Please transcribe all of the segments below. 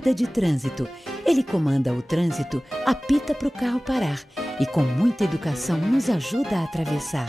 Guarda de trânsito. Ele comanda o trânsito, apita para o carro parar e, com muita educação, nos ajuda a atravessar.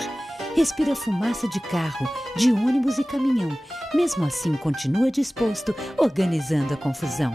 Respira fumaça de carro, de ônibus e caminhão. Mesmo assim, continua disposto, organizando a confusão.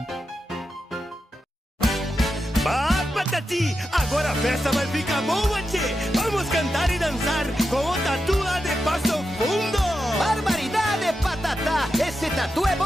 Bah, Patati! Agora a festa vai ficar boa, tchê! Vamos cantar e dançar com o tatu lá de Passo Fundo! Barbaridade, Patatá! Esse tatu é bom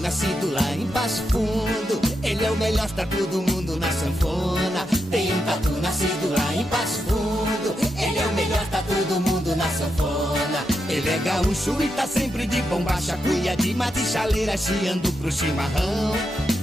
Nascido lá em Passo Fundo. Ele é o melhor tatu do mundo na sanfona. Tem um tatu nascido lá em Passo Fundo. Ele é o melhor tatu do mundo na sanfona. Ele é gaúcho e tá sempre de bombacha, cuia de mate chaleira, chiando pro chimarrão.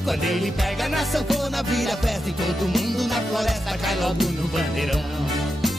Quando ele pega na sanfona, vira festa e todo mundo na floresta cai logo no bandeirão.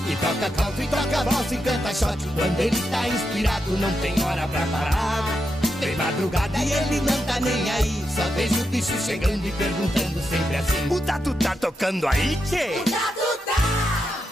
E toca country, e toca valsa e canta shot. Quando ele tá inspirado, não tem hora pra parar. Tem madrugada e ele não tá nem aí. Só vejo o bicho chegando e perguntando sempre assim: O tatu tá tocando aí, tchê? O tatu tá,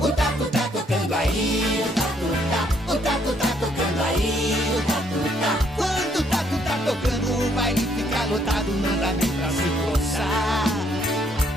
o tatu tá tocando aí, o tatu tá, o tatu tá tocando aí, o tatu tá. Quando o tatu tá tocando, o baile fica lotado, não dá nem pra se coçar.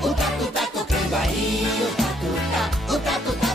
O tatu tá tocando aí, o tatu tá, o tatu tá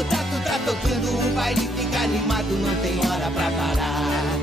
O tatu tá tocando, o baile fica animado, não tem hora pra parar.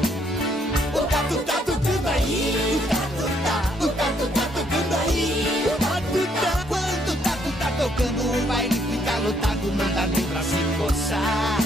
O tatu tá tocando aí, o tatu tá, o tatu tá tocando aí, o tatu tá. Quando o tatu tá tocando, o baile fica lotado, não dá nem pra se coçar.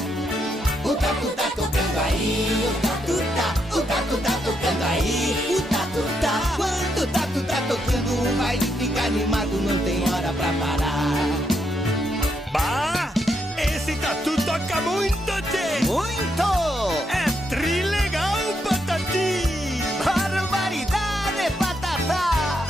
O tatu tá tocando aí, o tatu tá, o tatu tá tocando aí, o tatu tá. Quando o tatu tá tocando, o baile fica animado, não tem hora pra parar. Bah! Toca muito, tchê! Muito! É trilegal, Patati! Barbaridade, Patatá!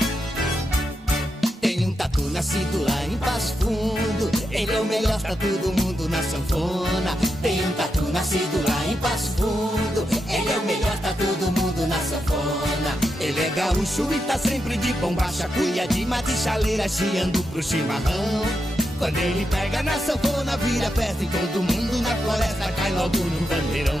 Tem um tatu nascido lá em Passo Fundo. Ele é o melhor tatu do mundo na sanfona. Tem um tatu nascido lá em Passo Fundo. Ele é o melhor tatu do mundo na sanfona. Ele é gaúcho e tá sempre de bombacha, cuia de mate e chaleira, chiando pro chimarrão. Quando ele pega na sanfona, vira festa e todo mundo na floresta cai logo no bandeirão.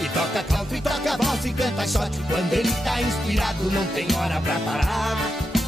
E toca country, toca voz e canta shot. Quando ele tá inspirado, não tem hora pra parar.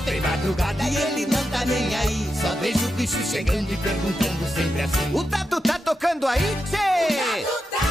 Tem madrugada e ele não tá nem aí. Só vejo o bicho chegando e perguntando sempre assim: O Tato tá tocando aí, tchê? O Tato tá!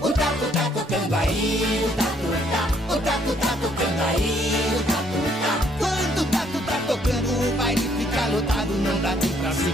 O Tato tá tocando aí, o Tato tá. O Tato tá tocando aí, o Tato tá. Quando o Tato tá tocando, o baile fica lotado, não dá nem pra se.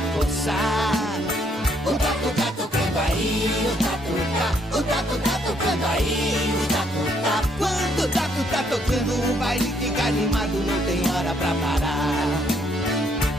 O Tato tá tocando aí, o Tato tá. O Tato tá tocando aí, o Tato tá. Quando o Tato tá tocando, o baile fica animado, não tem hora pra parar.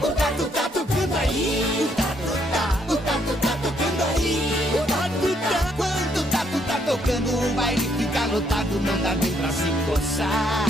O Tato tá tocando aí, o Tato tá. O Tato tá tocando aí, o Tato tá. Quando o Tato tá tocando, o baile fica lotado, não dá nem pra se coçar.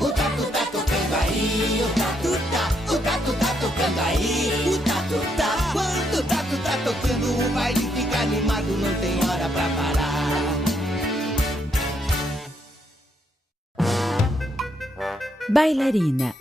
O Tato tá tocando aí, o Tato tá. O Tato tá tocando aí, o Tato tá. Quando o Tato tá tocando, o baile fica animado, não tem hora pra parar. Bailarina.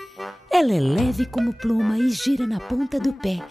Ela é leve como pluma e gira na ponta do pé.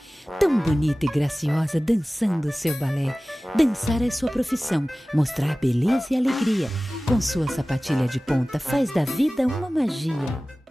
Tão bonita e graciosa dançando seu balé. Dançar é sua profissão, mostrar beleza e alegria. Com sua sapatilha de ponta, faz da vida uma magia.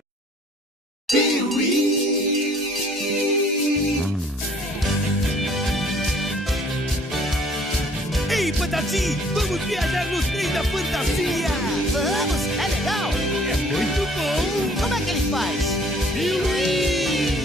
Patati, vamos viajar no trem da fantasia! Vamos, é legal! É muito bom! Como é que ele faz? Piuí!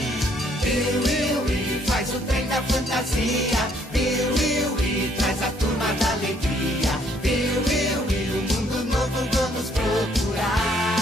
Piuí, faz o trem da fantasia. Piuí, traz a turma da alegria. Piuí, o mundo novo vamos procurar.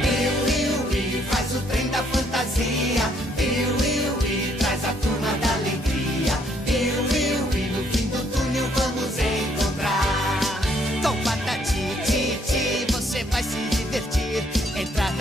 Piuí, faz o trem da fantasia.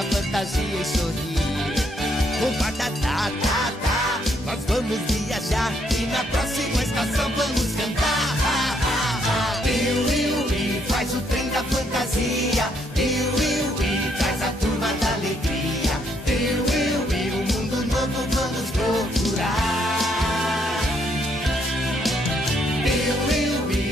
Na fantasia e sorrir. Com patatá, tá, tá, nós vamos viajar e na próxima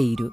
Carteiro.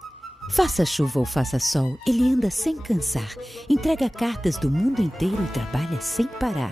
Faça chuva ou faça sol, ele anda sem cansar, entrega cartas do mundo inteiro e trabalha sem parar.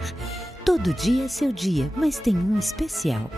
Todo dia é seu dia, mas tem um especial.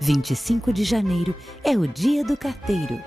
25 de janeiro é o dia do carteiro.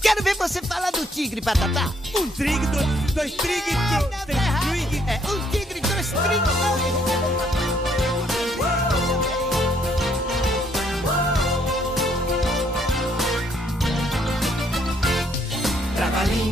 Quero ver você falar do tigre, Patatá! Um trig, dois, dois tá três trig. É um tigre, dois trigos.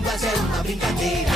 línguas é uma brincadeira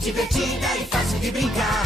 divertida e fácil de brincar.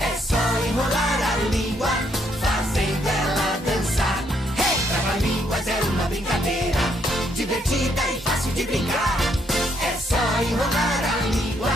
É só enrolar a língua, fazendo ela dançar. Hey! Trava-línguas é uma brincadeira divertida e fácil de brincar. É só enrolar a língua,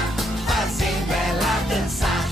fazendo ela dançar.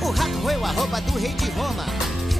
O rato roeu a roupa do rei de Roma.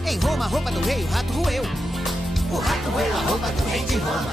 Em Roma, a roupa do rei, o rato roeu. O rato roeu a roupa do rei de Roma.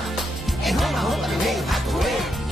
Em Roma, a roupa do rei, o rato roeu.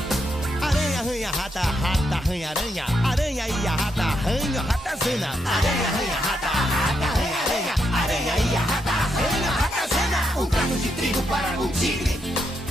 Arranha, rata, rata, arranha, aranha. Aranha e a rata, arranha, ratazana. Aranha, arranha, rata, rata, arranha, aranha. Aranha e a rata, arranha, ratazana. Um prato de trigo para um tigre.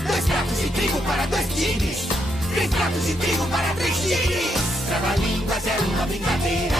Dois pratos de trigo para dois tigres. Três pratos de trigo para três tigres. Trava-línguas é uma brincadeira.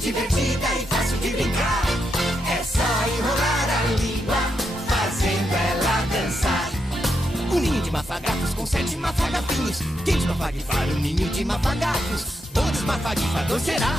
Divertida e fácil de brincar. É só enrolar a língua, Um ninho de mafagafos com sete mafagafinhos. Quem desmafagifar o ninho de mafagafos? Bom desmafagifador será.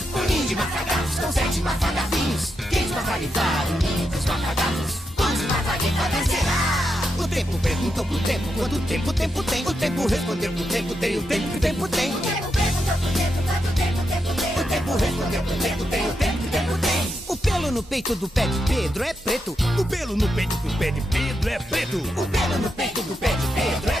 Um ninho de mafagafos com sete mafagafinhos. Quem desmafagifar o ninho dos mafagafos? Bom desmafagifador será. O tempo perguntou pro tempo quanto tempo tempo tem. O tempo respondeu pro tempo tem o tempo que o tempo tem. O tempo perguntou pro tempo quanto tempo tempo tem. O tempo respondeu pro tempo tem o tempo tem. O pelo no peito do pé de Pedro é preto. O pelo no peito do pé de Pedro é preto. O pelo no peito do pé de Pedro é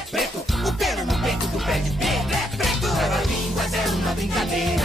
preto. O pelo no peito do pé de Pedro é preto. Trava-línguas é uma brincadeira.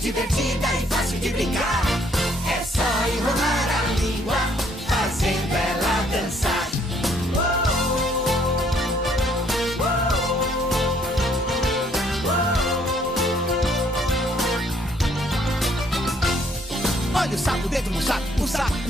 Divertida e fácil de brincar.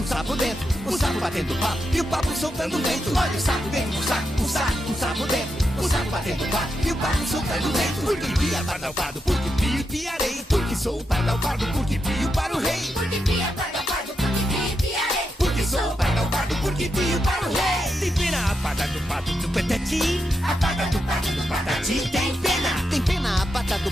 Sapo dentro. O sapo batendo papo e o papo soltando vento. Olha o sapo dentro do saco, o com o sapo dentro. O sapo batendo papo e o papo soltando vento. Porque pia pardalpado, porque pio piarei. Porque sou pardalpado, porque pio para o rei. Porque pia para pardo, porque pia piarei. Porque sou pardalpado, porque pio para o rei. Tem pena a pata do pato do patati. A pata do pato do patati tem pena. Tem pena a pata do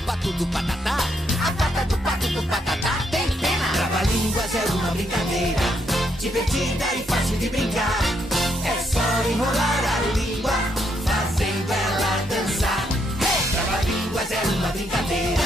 pato do patatá. A pata do pato do patatá tem pena. Trava-línguas é uma brincadeira, divertida e fácil de brincar. É só enrolar a língua, fazendo ela dançar. Hey! Trava-línguas é uma brincadeira,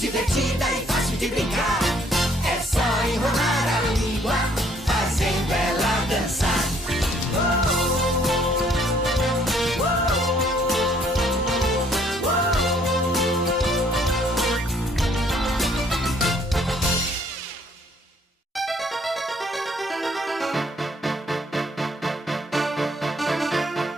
divertida e fácil de brincar. É só enrolar a língua, fazendo ela dançar.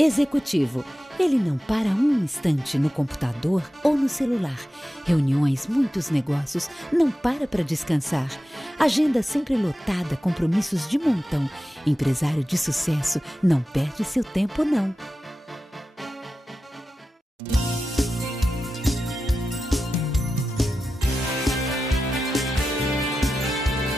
Executivo. Ele não para um instante no computador ou no celular. Reuniões, muitos negócios, não para para descansar. Agenda sempre lotada, compromissos de montão. Empresário de sucesso não perde seu tempo, não.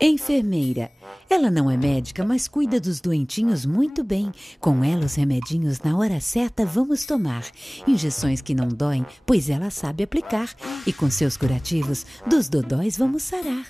Enfermeira. Ela não é médica, mas cuida dos doentinhos muito bem. Com ela, os remedinhos na hora certa vamos tomar. Injeções que não doem, pois ela sabe aplicar. E com seus curativos, dos dodóis vamos sarar.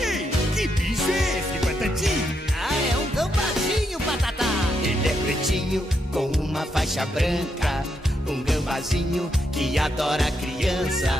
Ei, que bicho é esse, Patati? Ah, é um gambazinho, Patatá. Ele é pretinho com uma faixa branca. Um gambazinho que adora criança.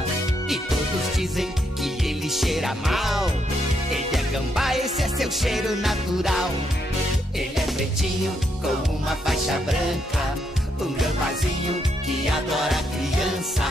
E todos dizem que ele cheira mal. Ele é gambá, esse é seu cheiro natural. Ele é pretinho com uma faixa branca. Um gambazinho que adora criança.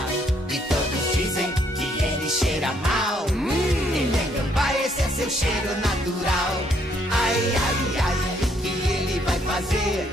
E todos dizem que ele cheira mal. Ele é gambá, esse é seu cheiro natural. Ai, ai, ai, o que ele vai fazer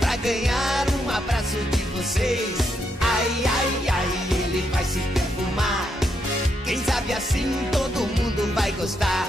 pra ganhar um abraço de vocês? Ai, ai, ai, ele vai se perfumar. Quem sabe assim todo mundo vai gostar.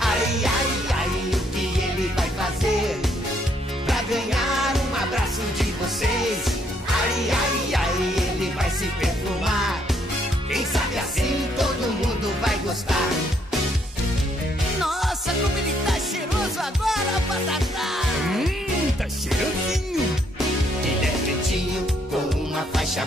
Ai, ai, ai, o que ele vai fazer pra ganhar um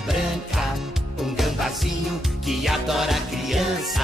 branca, um gambazinho que adora criança.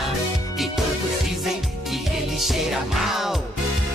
E todos dizem que ele cheira mal.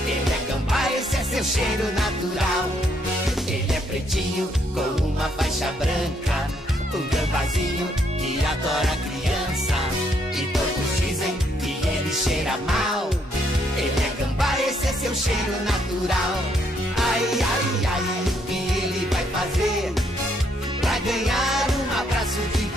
Ele é gambá, esse é seu cheiro natural. Ele é pretinho com uma faixa branca, um gambazinho que adora criança. E todos dizem que ele cheira mal. Ele é gambá, esse é seu cheiro natural. Ai, ai, ai, o que ele vai fazer pra ganhar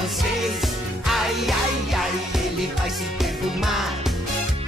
vocês? Ai, ai, ai, ele vai se perfumar.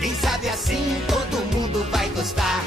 Quem sabe assim todo mundo vai gostar.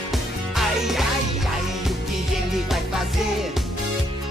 Ai, ai, ai, o que ele vai fazer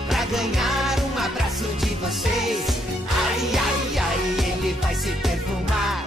pra ganhar um abraço de vocês? Ai, ai, ai, ele vai se perfumar.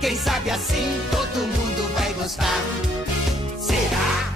Quem sabe assim todo mundo vai gostar. Será?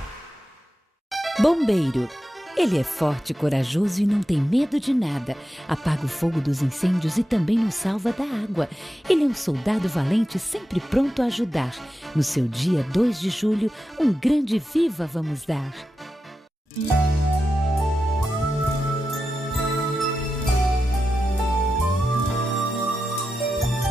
Bombeiro. Ele é forte, corajoso e não tem medo de nada. Apaga o fogo dos incêndios e também nos salva da água. Ele é um soldado valente, sempre pronto a ajudar. No seu dia 2 de julho, um grande viva vamos dar.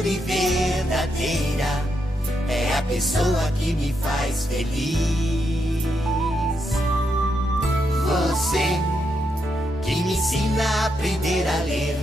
Pura e verdadeira. É a pessoa que me faz feliz. Você que me ensina a aprender a ler.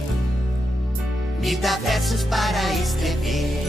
Me dá versos para escrever.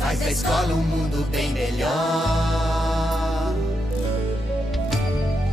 Faz da escola um mundo bem melhor.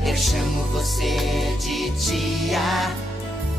Eu chamo você de tia.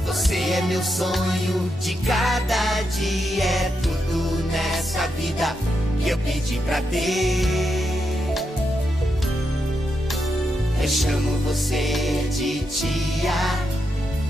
Você é meu sonho de cada dia. É tudo nessa vida que eu pedi pra ter. Eu chamo você de tia.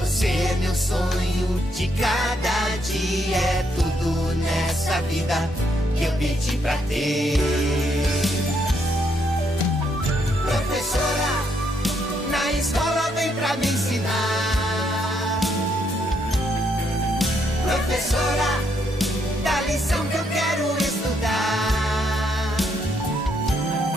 Você é meu sonho de cada dia. É tudo nessa vida que eu pedi pra ter.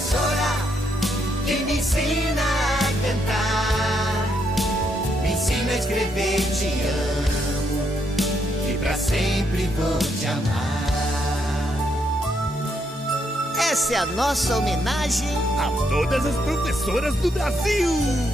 Professora, que me ensina a cantar. Me ensina a escrever, te amo. E pra sempre vou te amar. Essa é a nossa homenagem. A todas as professoras do Brasil.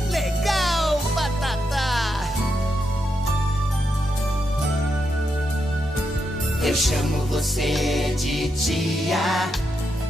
Legal, Batata! Eu chamo você de tia.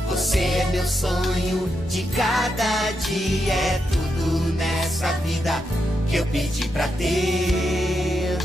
Você é meu sonho de cada dia. É tudo nessa vida que eu pedi pra ter.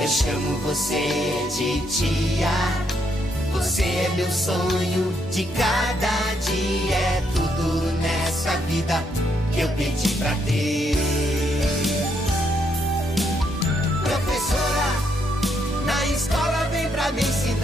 Eu chamo você de tia. Você é meu sonho de cada dia. É tudo nessa vida que eu pedi pra ter. Professora, na escola vem pra me ensinar.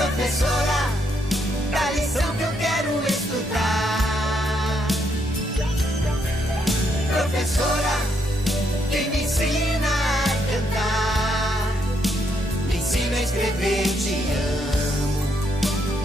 Professora, da lição que eu quero estudar. Professora, que me ensina a cantar. Me ensina a escrever, te amo.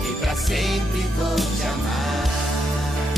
E pra sempre vou te amar.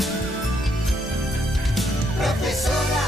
Professora,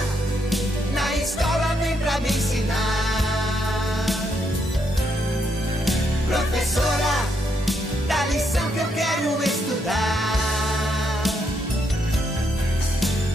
na escola vem pra me ensinar. Professora, lição que eu quero estudar.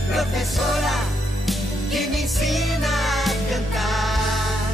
Professora, que me ensina a cantar.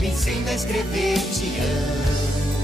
Me ensina a escrever, te amo.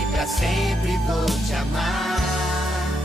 E pra sempre vou te amar.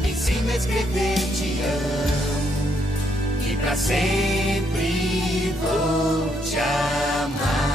Me ensina a escrever, te amo. E pra sempre vou te amar.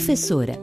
Professora.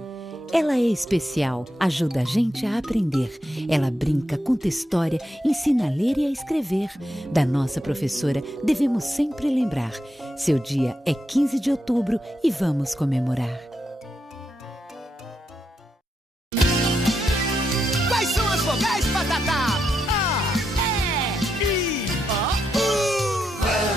Ela é especial, ajuda a gente a aprender. Ela brinca, conta história, ensina a ler e a escrever. Da nossa professora, devemos sempre lembrar. Seu dia é 15 de outubro e vamos comemorar.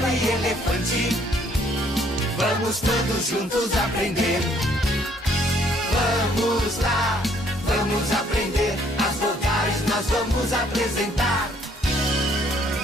Escola e elefante. Vamos todos juntos aprender. Vamos lá, vamos aprender. As vogais nós vamos apresentar.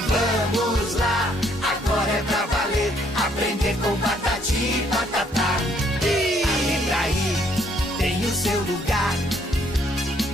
Vamos lá, agora é pra valer. Aprender com patati e patatá. E a letra tem o seu lugar.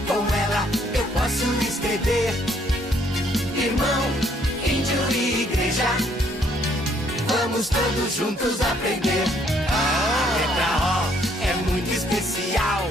Com ela eu posso escrever. Irmão, índio e igreja. Vamos todos juntos aprender. A letra O é muito especial.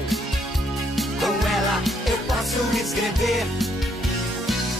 Com ela eu posso escrever.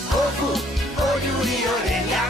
Ovo, olho e orelha.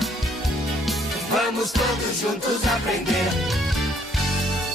Vamos todos juntos aprender.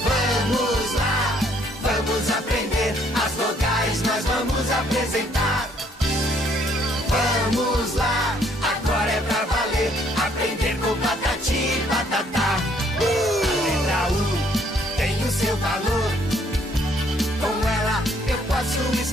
Vamos lá, vamos aprender. As vogais nós vamos apresentar. Vamos lá,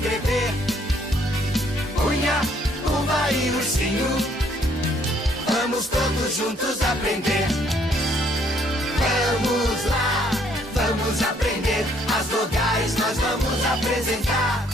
escrever. Unha, uva e ursinho. Vamos todos juntos aprender. Vamos lá, vamos aprender. As vogais nós vamos apresentar.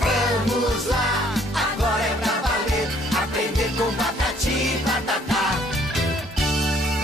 Vamos lá, agora é pra valer. Aprender com patati e patatá.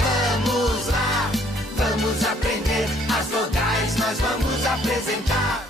Vamos lá, vamos aprender. As vogais nós vamos apresentar.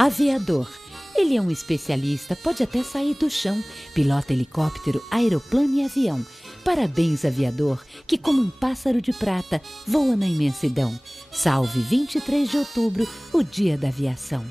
Aviador. Ele é um especialista, pode até sair do chão. Pilota helicóptero, aeroplano e avião. Parabéns, aviador, que como um pássaro de prata voa na imensidão. Salve 23 de outubro, o dia da aviação.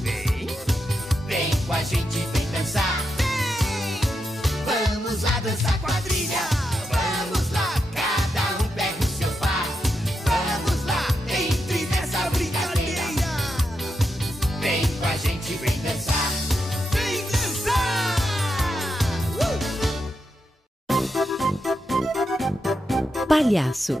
Palhaço.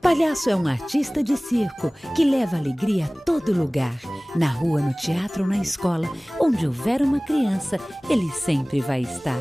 Palhaço é um artista de circo que leva alegria a todo lugar. Na rua, no teatro ou na escola, onde houver uma criança, ele sempre vai estar.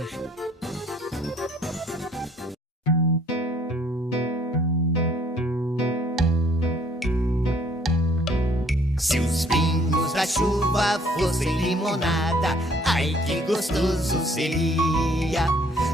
Se os pingos da chuva fossem limonada, Ai que gostoso seria.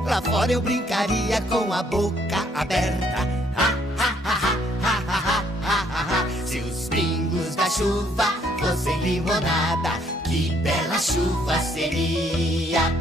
Lá fora eu brincaria com a boca aberta. Se os pingos da chuva fossem limonada, que bela chuva seria.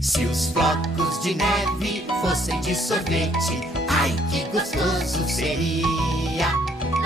Se os flocos de neve fossem de sorvete, ai que gostoso seria!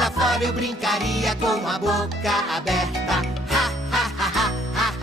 lá fora eu brincaria com a boca aberta. Ha, ha, ha, ha, ha,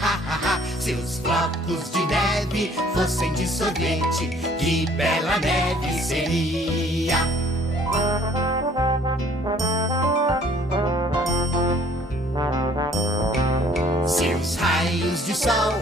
ha, ha, ha. Se os flocos de neve fossem de sorvete, que bela neve seria. Se os raios de sol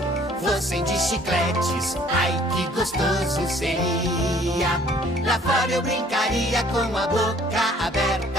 fossem de chicletes, ai que gostoso seria. Lá fora eu brincaria com a boca aberta.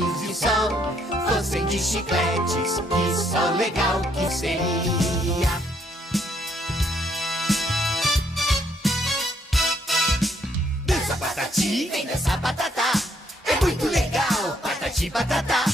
Raios de sol fossem de chicletes, que sol legal que seria. Dança patati, vem dançar batata. É muito legal, patati patata.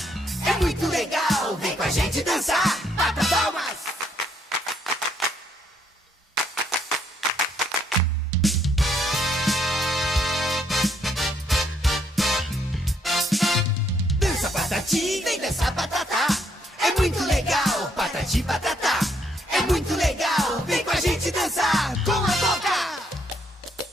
É muito legal, vem com a gente dançar.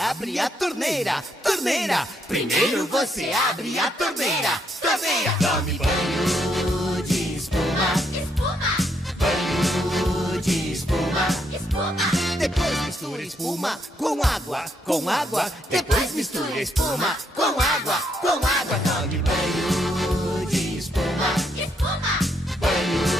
Abre a torneira, torneira. Primeiro você abre a torneira, torneira. Tome banho de espuma, Espuma, banho de espuma. espuma, Depois mistura espuma com água, com água. Depois mistura espuma com água, com água. Tome banho de espuma, espuma, banho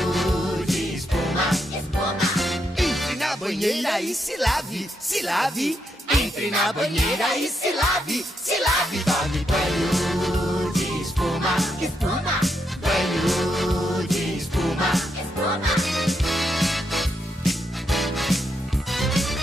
banheira e se lave, se lave. Entre na banheira e se lave, se lave. Tome banho de espuma, espuma, banho de espuma. espuma,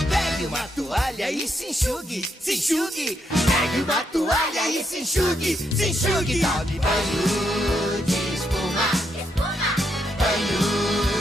Pegue uma toalha e se enxugue, se enxugue. Pegue uma toalha e se enxugue, se enxugue. Tome banho de espuma, Espuma, banho.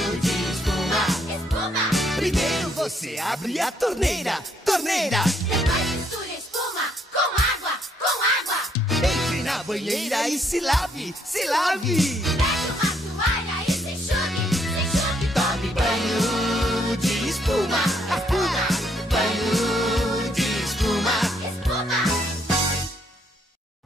Primeiro você abre a torneira, torneira. Depois mistura espuma com água, com água. Entre na banheira e se lave, se lave.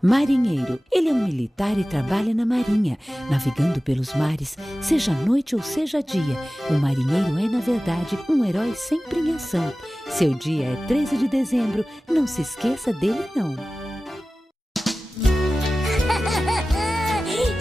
Marinheiro. Ele é um militar e trabalha na marinha, navegando pelos mares, seja noite ou seja dia. O marinheiro é, na verdade, um herói sempre em ação. Seu dia é 13 de dezembro. Não se esqueça dele, não.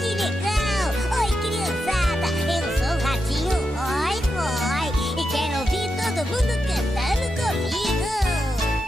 que legal! Oi, criançada! Eu sou o Ratinho Oi, Oi! E quero ouvir todo mundo cantando comigo!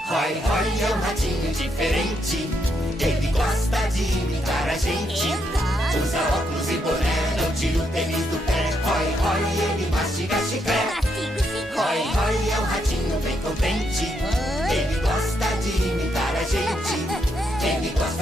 Roy, Roy é um ratinho diferente.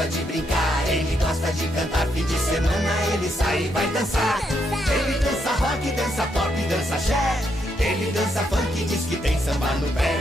Gosta de brincar, ele gosta de cantar. Fim de semana ele sai e vai dançar. Ele dança rock, dança pop, dança axé. Ele dança funk, diz que tem samba no pé.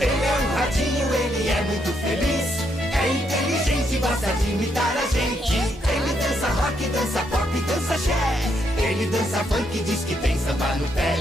Ele é um ratinho, ele é muito feliz. É inteligente, gosta de imitar a gente. Ele dança rock, dança pop, dança axé. Ele dança funk, diz que tem samba no pé.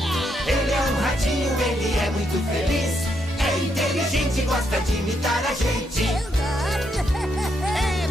Ele é um ratinho, ele é muito feliz. É inteligente, gosta de imitar a gente. Eu gosto!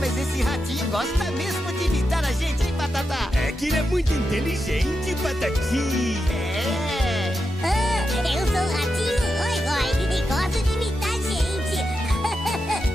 Mas esse ratinho gosta mesmo de imitar a gente, hein, Batata? É que ele é muito inteligente, Patati. É. Ah, eu sou o Ratinho Oi, Oi! E gosto de imitar gente!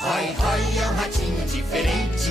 Roy, Roy é um ratinho diferente.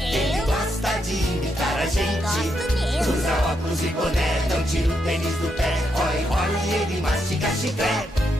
Ele Eu? gosta de imitar a gente. Gosto mesmo. Usa óculos e boné, não tira o tênis do pé. Roy, Roy, ele mastiga chiclete.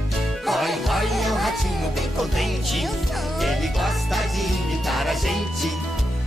Roy, Roy é um ratinho bem contente. Ele gosta de imitar a gente.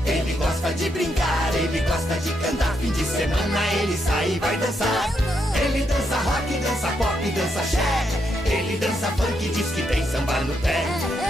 Ele gosta de brincar, ele gosta de cantar. Fim de semana ele sai e vai dançar. Ele dança rock, dança pop, dança axé. Ele dança funk, diz que tem samba no pé.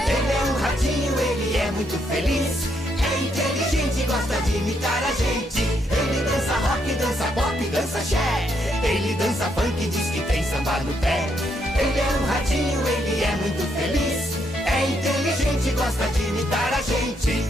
Ele é um ratinho, ele é muito feliz. É inteligente, gosta de imitar a gente. Ele dança rock, dança pop, dança axé. Ele dança funk, diz que tem samba no pé. Ele é um ratinho, ele é muito feliz. É inteligente, gosta de imitar a gente.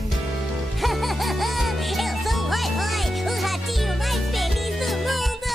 Eu sou o Oi, Oi! O ratinho mais feliz do mundo!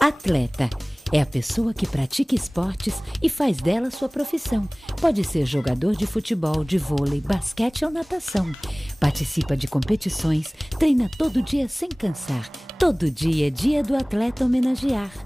Atleta é a pessoa que pratica esportes e faz dela sua profissão. Pode ser jogador de futebol, de vôlei, basquete ou natação. Participa de competições, treina todo dia sem cansar. Todo dia é dia do atleta homenagear.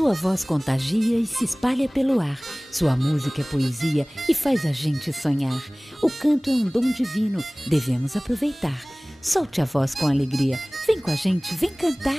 Sua voz contagia e se espalha pelo ar. Sua música é poesia e faz a gente sonhar. O canto é um dom divino, devemos aproveitar. Solte a voz com alegria. Vem com a gente, vem cantar.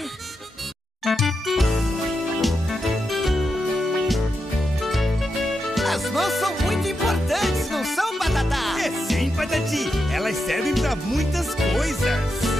As mãos são muito importantes, não são, Batatá? É sim, Patati. Elas servem pra muitas coisas.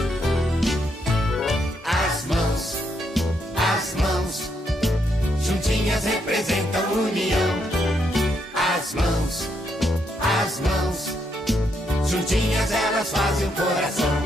Juntinhas representam união. As mãos, as mãos, juntinhas elas fazem um coração.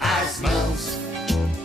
As mãos,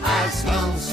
as mãos,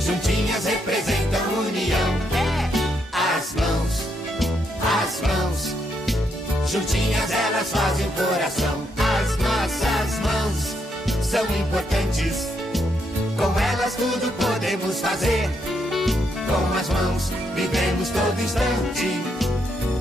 juntinhas representam união. As mãos, as mãos, juntinhas elas fazem um coração. As nossas mãos são importantes. Com elas tudo podemos fazer. Com as mãos vivemos todo instante.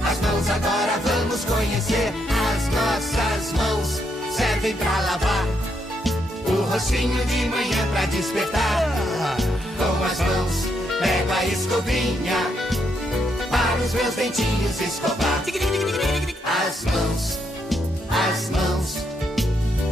As mãos agora vamos conhecer. As nossas mãos servem pra lavar. O rostinho de manhã pra despertar. Com as mãos pego a escovinha. Para os meus dentinhos escovar. As mãos, as mãos,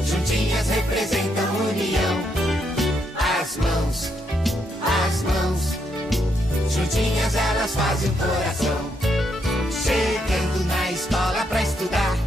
juntinhas representam união. As mãos, as mãos, juntinhas elas fazem coração. Chegando na escola pra estudar,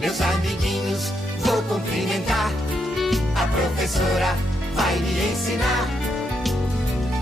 meus amiguinhos vou cumprimentar. A professora vai me ensinar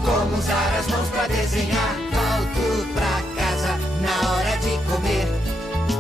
como usar as mãos pra desenhar. Volto pra casa na hora de comer.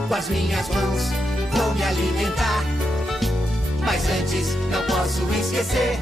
Com as minhas mãos vou me alimentar. Mas antes não posso esquecer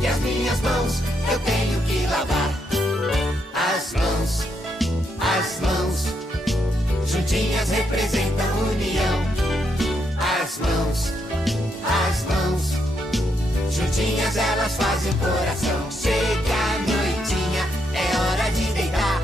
que as minhas mãos eu tenho que lavar. As mãos, as mãos, juntinhas representam união. As mãos, as mãos, juntinhas elas fazem coração. Chega a noitinha, é hora de deitar.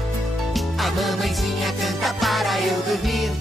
A mamãezinha canta para eu dormir.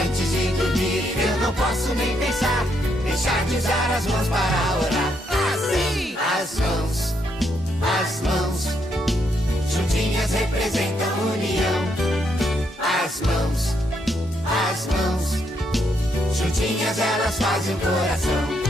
Antes de dormir, eu não posso nem pensar. Deixar de usar as mãos para orar. Assim, as mãos, as mãos, juntinhas representam união. As mãos, as mãos, juntinhas elas fazem um coração.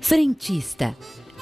Frentista.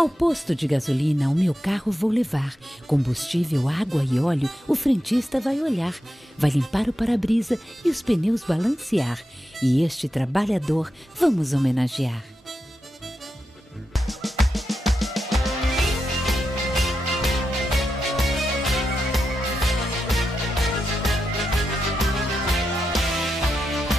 Ao posto de gasolina, o meu carro vou levar. Combustível, água e óleo, o frentista vai olhar. Vai limpar o para-brisa e os pneus balancear. E este trabalhador vamos homenagear.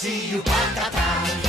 O patatá.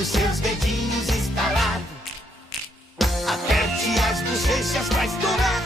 Os seus dedinhos estalar. Aperte as bochechas pra estourar.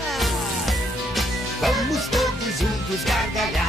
Vamos todos juntos gargalhar.